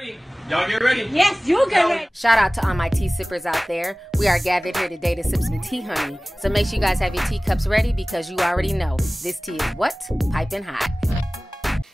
ready. Y'all get ready. Yes, you get ready. Shout out to all my tea sippers out there. We are gathered here today to sip some tea, honey. So make sure you guys have your teacups ready because you already know this tea is what? Piping hot.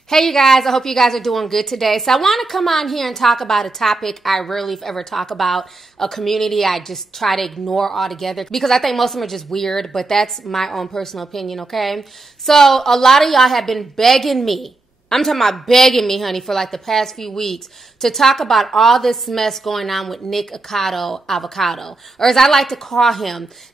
Hey, you guys, I hope you guys are doing good today. So, I want to come on here and talk about a topic I rarely ever talk about, a community I just try to ignore altogether because I think most of them are just weird, but that's my own personal opinion, okay? So, a lot of y'all have been begging me I'm talking about begging me, honey, for like the past few weeks to talk about all this mess going on with Nikocado Avocado, or as I like to call him,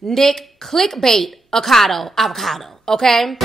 Nick Clickbait Acado Avocado, okay?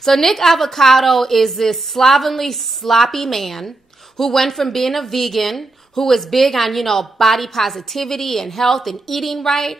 So Nick Avocado is this slovenly, sloppy man who went from being a vegan who is big on, you know, body positivity and health and eating right.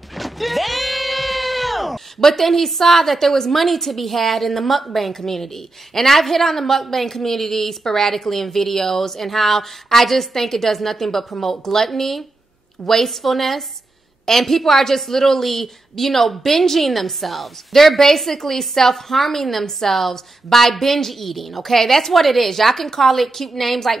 Damn! But then he saw that there was money to be had in the mukbang community. And I've hit on the mukbang community sporadically in videos and how I just think it does nothing but promote gluttony, wastefulness, and people are just literally, you know, binging themselves. They're basically self harming themselves by binge eating. Okay. That's what it is. Y'all can call it cute names like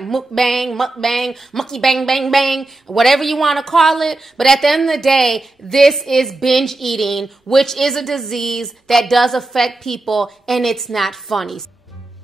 mukbang, mukbang, mucky bang, bang, bang, whatever you want to call it. But at the end of the day, this is binge eating, which is a disease that does affect people and it's not funny.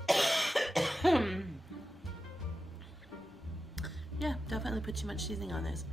yeah, definitely put too much seasoning on this.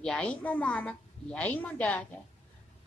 Yeah, I ain't my mama. You ain't my daddy.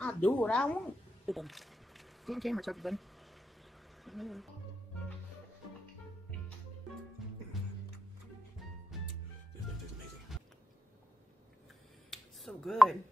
I'll do what I want. Get camera, Chucky, buddy. So good.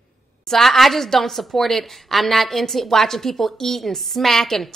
So I, I, just don't support it. I'm not into watching people eat and smack and.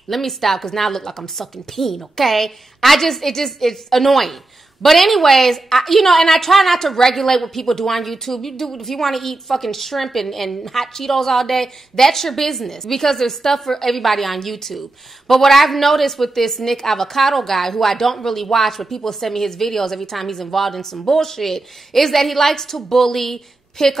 Let me stop because now I look like I'm sucking peen. Okay, I just it just it's annoying. But anyways, I, you know, and I try not to regulate what people do on YouTube. You do if you want to eat fucking shrimp and, and hot Cheetos all day, that's your business because there's stuff for everybody on YouTube. But what I've noticed with this Nick Avocado guy, who I don't really watch, but people send me his videos every time he's involved in some bullshit, is that he likes to bully, pick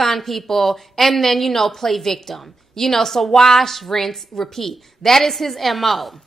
on people, and then you know play victim. You know, so wash, rinse, repeat. That is his mo.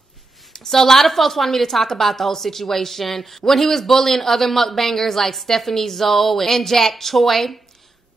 So a lot of folks wanted me to talk about the whole situation when he was bullying other mukbangers like Stephanie Soo and Jack Choi.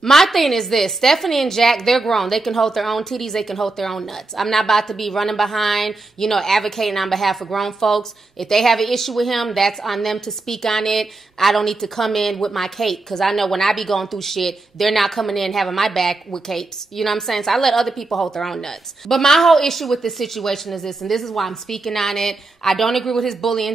My thing is this Stephanie and Jack, they're grown. They can hold their own titties, they can hold their own nuts. I'm not about to be running behind, you know, advocating on behalf of grown folks. If they have an issue with him, that's on them to speak on it. I don't need to come in with my cape because I know when I be going through shit, they're not coming in having my back with capes. You know what I'm saying? So I let other people hold their own nuts. But my whole issue with this situation is this, and this is why I'm speaking on it. I don't agree with his bullying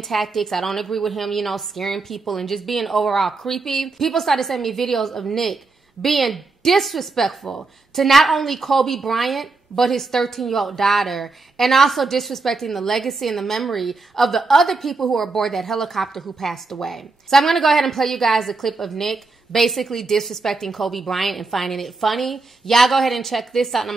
tactics. I don't agree with him, you know, scaring people and just being overall creepy. People started sending me videos of Nick being disrespectful to not only Kobe Bryant, but his 13 year old daughter, and also disrespecting the legacy and the memory of the other people who were aboard that helicopter who passed away. So I'm going to go ahead and play you guys a clip of Nick basically disrespecting Kobe Bryant and finding it funny. Y'all go ahead and check this out, and I'm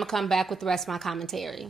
to come back with the rest of my commentary.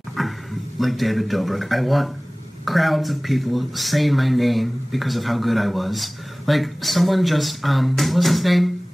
Like David Dobrik, I want crowds of people saying my name because of how good I was. Like someone just, um, what was his name?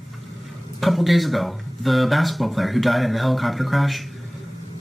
A couple days ago, the basketball player who died in a helicopter crash,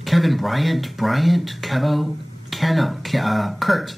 Kevin Bryant, Bryant, Kevo, Keno, uh, Kurt.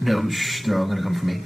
No, shh, they're all going to come for me.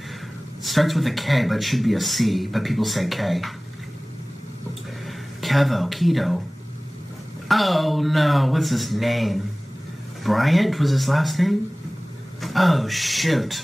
Starts with a K, but it should be a C, but people say K. Kevo, Keto. Oh no, what's his name? Bryant was his last name? Oh shoot.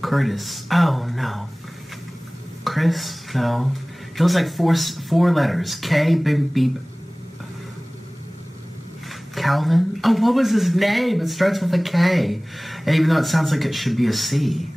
Curtis. Oh no. Chris? No. Feels like four four letters. K beep beep. Calvin? Oh, what was his name? It starts with a K. And even though it sounds like it should be a C.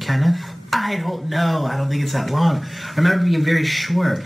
Kenneth? I don't know. I don't think it's that long. I remember being very short.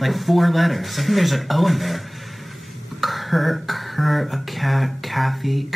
Like four letters. I think there's an O in there. Kurt, Kurt, a cat, Kathy,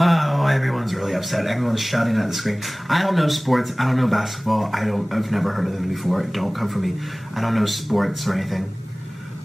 oh, everyone's really upset. Everyone's shouting at the screen. I don't know sports. I don't know basketball. I don't. I've never heard of them before. Don't come for me. I don't know sports or anything.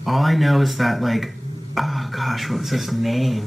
All I know is that like, oh gosh, what's his name?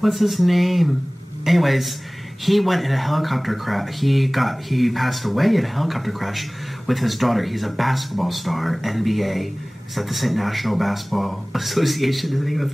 What's his name? Anyways, he went in a helicopter crash. He got he passed away in a helicopter crash with his daughter. He's a basketball star, NBA Is that the St. National Basketball Association? The name of?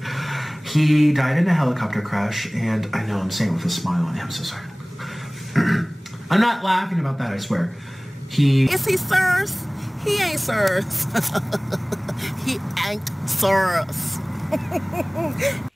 He died in a helicopter crash, and I know I'm saying it with a smile on. I'm so sorry. I'm not laughing about that. I swear. He Is he sirs? He ain't sirs. he ain't sirs.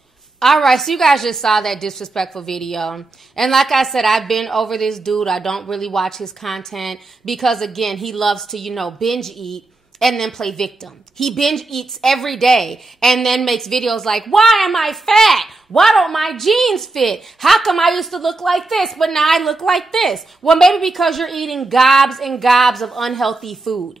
All right, so you guys just saw that disrespectful video. And like I said, I've been over this dude. I don't really watch his content because, again, he loves to, you know, binge eat and then play victim. He binge eats every day and then makes videos like, why am I fat? Why don't my jeans fit? How come I used to look like this, but now I look like this? Well, maybe because you're eating gobs and gobs of unhealthy food.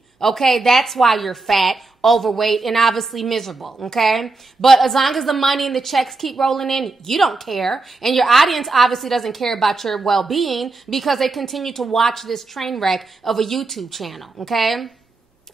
Okay, that's why you're fat, overweight, and obviously miserable. Okay, but as long as the money and the checks keep rolling in, you don't care, and your audience obviously doesn't care about your well-being because they continue to watch this train wreck of a YouTube channel. Okay.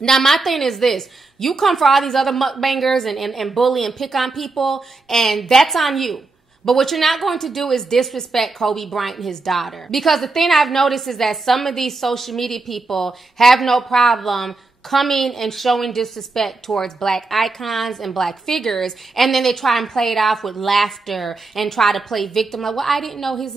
Now, my thing is this. You come for all these other mukbangers and, and, and bully and pick on people, and that's on you. But what you're not going to do is disrespect Kobe Bryant and his daughter. Because the thing I've noticed is that some of these social media people have no problem coming and showing disrespect towards black icons and black figures. And then they try and play it off with laughter and try to play victim like well i didn't know his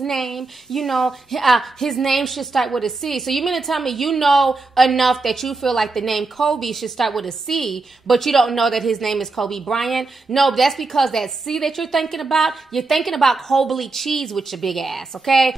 name. You know uh, his name should start with a c. So you mean to tell me you know enough that you feel like the name kobe should start with a c but you don't know that his name is kobe bryant? No that's because that c that you're thinking about you're thinking about Kobe cheese with your big ass okay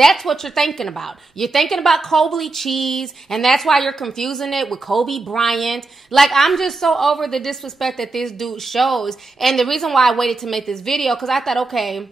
That's what you're thinking about. You're thinking about Kobe cheese, and that's why you're confusing it with Kobe Bryant. Like, I'm just so over the disrespect that this dude shows. And the reason why I waited to make this video, because I thought, okay,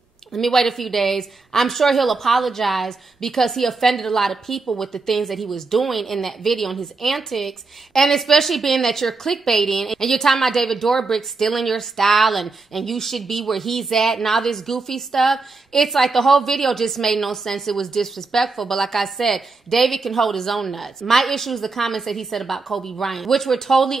let me wait a few days. I'm sure he'll apologize because he offended a lot of people with the things that he was doing in that video and his antics. And especially being that you're clickbaiting and you're talking about David Dobrik stealing your style and, and you should be where he's at and all this goofy stuff. It's like the whole video just made no sense. It was disrespectful. But like I said, David can hold his own nuts. My issue is the comments that he said about Kobe Bryant, which were totally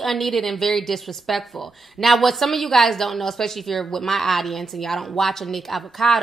unneeded and very disrespectful. Now, what some of you guys don't know, especially if you're with my audience and y'all don't watch a Nick Avocado,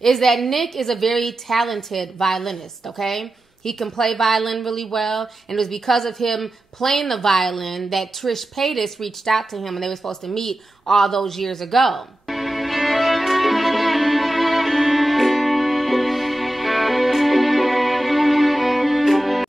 is that Nick is a very talented violinist, okay? He can play violin really well, and it was because of him playing the violin that Trish Paytas reached out to him and they were supposed to meet all those years ago.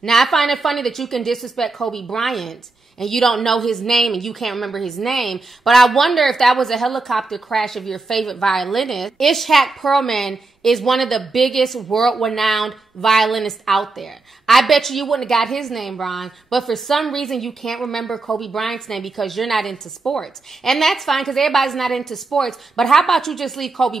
Now, I find it funny that you can disrespect Kobe Bryant and you don't know his name and you can't remember his name. But I wonder if that was a helicopter crash of your favorite violinist. Itzhak Perlman is one of the biggest world renowned violinists out there. I bet you you wouldn't have got his name wrong, but for some reason you can't remember Kobe Bryant's name because you're not into sports. And that's fine because everybody's not into sports. But how about you just leave Kobe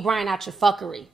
Bryant out your fuckery?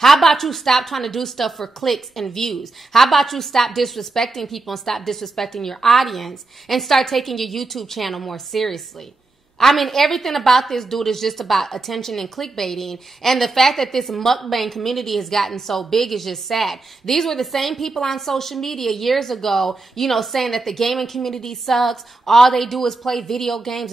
How about you stop trying to do stuff for clicks and views? How about you stop disrespecting people and stop disrespecting your audience and start taking your YouTube channel more seriously? I mean, everything about this dude is just about attention and clickbaiting. And the fact that this mukbang community has gotten so big is just sad. These were the same people on social media years ago, you know, saying that the gaming community sucks. All they do is play video games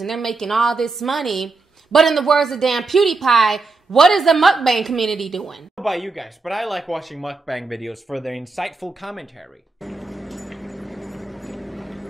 and they're making all this money. But in the words of damn PewDiePie, what is the mukbang community doing? I about you guys, but I like watching mukbang videos for their insightful commentary.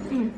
Hmm.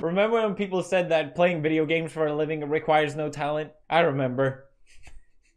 Remember when people said that playing video games for a living requires no talent? I remember.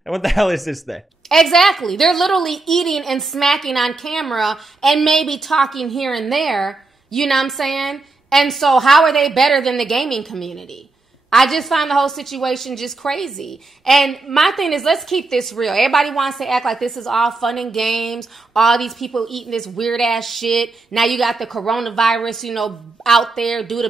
And what the hell is this then? Exactly. They're literally eating and smacking on camera and maybe talking here and there. You know what I'm saying? And so, how are they better than the gaming community? I just find the whole situation just crazy. And my thing is, let's keep this real. Everybody wants to act like this is all fun and games. All these people eating this weird ass shit. Now you got the coronavirus, you know, out there due to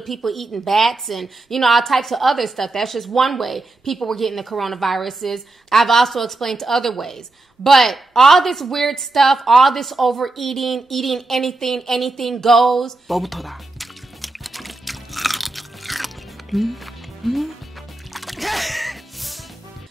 people eating bats and, you know, all types of other stuff. That's just one way people were getting the coronaviruses. I've also explained to other ways. But all this weird stuff, all this overeating, eating anything, anything goes.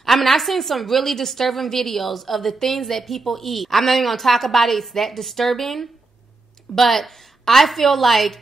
I mean, I've seen some really disturbing videos of the things that people eat. I'm not even gonna talk about it, it's that disturbing. But I feel like,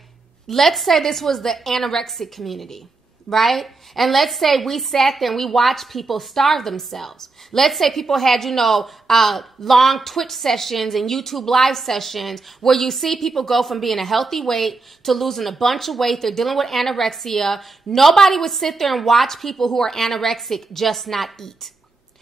let's say this was the anorexic community. Right? And let's say we sat there and we watched people starve themselves. Let's say people had, you know, uh, long Twitch sessions and YouTube live sessions where you see people go from being a healthy weight to losing a bunch of weight. They're dealing with anorexia. Nobody would sit there and watch people who are anorexic just not eat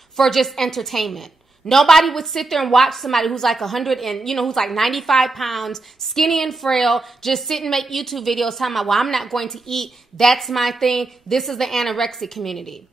for just entertainment. Nobody would sit there and watch somebody who's like 100 and, you know, who's like 95 pounds, skinny and frail, just sit and make YouTube videos talking about, well, I'm not going to eat. That's my thing. This is the anorexic community.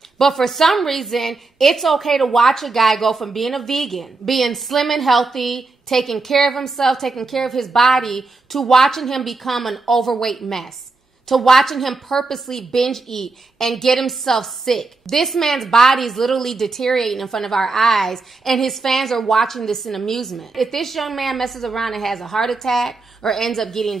But for some reason, it's okay to watch a guy go from being a vegan, being slim and healthy, taking care of himself, taking care of his body, to watching him become an overweight mess to watching him purposely binge eat and get himself sick. This man's body is literally deteriorating in front of our eyes, and his fans are watching this in amusement. If this young man messes around and has a heart attack or ends up getting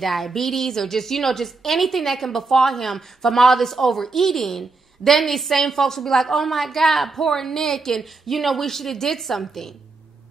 diabetes or just, you know, just anything that can befall him from all this overeating, then these same folks will be like, oh my God, poor Nick, and you know, we should have did something.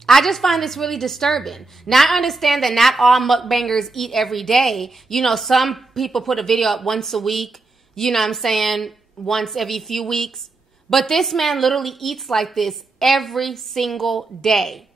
I just find this really disturbing. Now I understand that not all mukbangers eat every day. You know, some people put a video up once a week, you know I'm saying, once every few weeks. But this man literally eats like this every single day.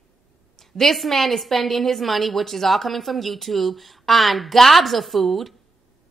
This man is spending his money, which is all coming from YouTube, on gobs of food.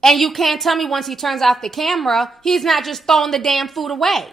And you can't tell me once he turns off the camera, he's not just throwing the damn food away.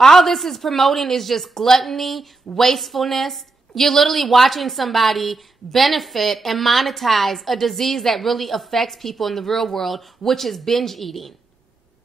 All this is promoting is just gluttony, wastefulness. You're literally watching somebody benefit and monetize a disease that really affects people in the real world, which is binge eating.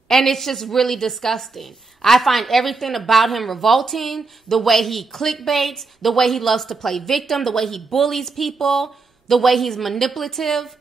And it's just really disgusting. I find everything about him revolting. The way he clickbaits, the way he loves to play victim, the way he bullies people, the way he's manipulative.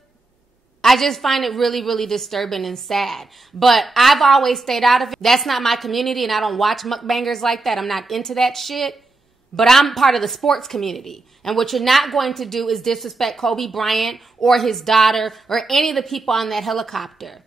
I just find it really, really disturbing and sad. But I've always stayed out of it. That's not my community, and I don't watch mukbangers like that. I'm not into that shit. But I'm part of the sports community. And what you're not going to do is disrespect Kobe Bryant or his daughter or any of the people on that helicopter.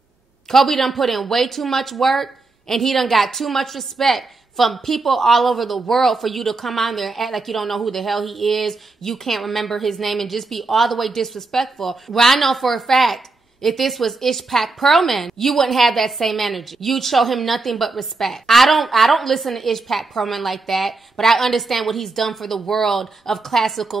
Kobe done put in way too much work and he done got too much respect from people all over the world for you to come on there and act like you don't know who the hell he is. You can't remember his name and just be all the way disrespectful. Well, I know for a fact if this was Itzhak Perlman, you wouldn't have that same energy. You'd show him nothing but respect. I don't I don't listen to Itzhak Perlman like that, but I understand what he's done for the world of classical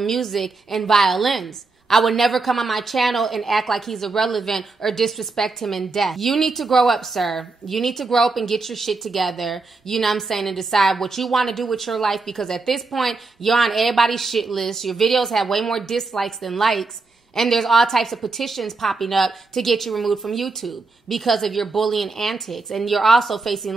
music and violins. I would never come on my channel and act like he's irrelevant or disrespect him in death. You need to grow up, sir. You need to grow up and get your shit together. You know what I'm saying? And decide what you want to do with your life because at this point, you're on everybody's shit list. Your videos have way more dislikes than likes. And there's all types of petitions popping up to get you removed from YouTube because of your bullying antics. And you're also facing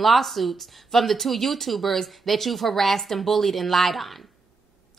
lawsuits from the two YouTubers that you've harassed and bullied and lied on.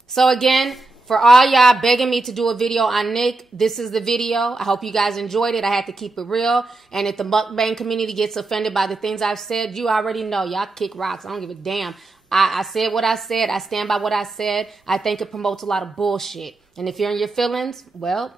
So again, for all y'all begging me to do a video on Nick, this is the video. I hope you guys enjoyed it. I had to keep it real. And if the mukbang community gets offended by the things I've said, you already know. Y'all kick rocks. I don't give a damn. I, I said what I said. I stand by what I said. I think it promotes a lot of bullshit. And if you're in your feelings, well,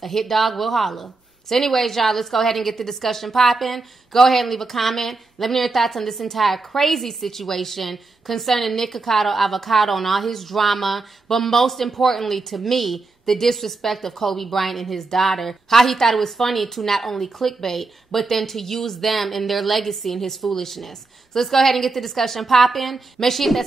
a hit dog will holler. So, anyways, y'all, let's go ahead and get the discussion popping. Go ahead and leave a comment. Let me know your thoughts on this entire crazy situation concerning Nikocado Avocado and all his drama. But most importantly to me, the disrespect of Kobe Bryant and his daughter. How he thought it was funny to not only clickbait, but then to use them and their legacy and his foolishness. So let's go ahead and get the discussion popping. Make sure you hit that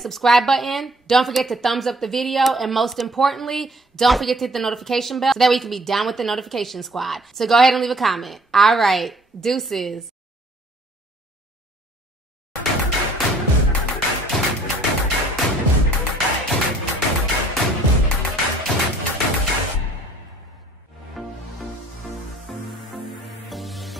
subscribe button. Don't forget to thumbs up the video. And most importantly, don't forget to hit the notification bell so that way you can be down with the notification squad. So go ahead and leave a comment. All right. Deuces.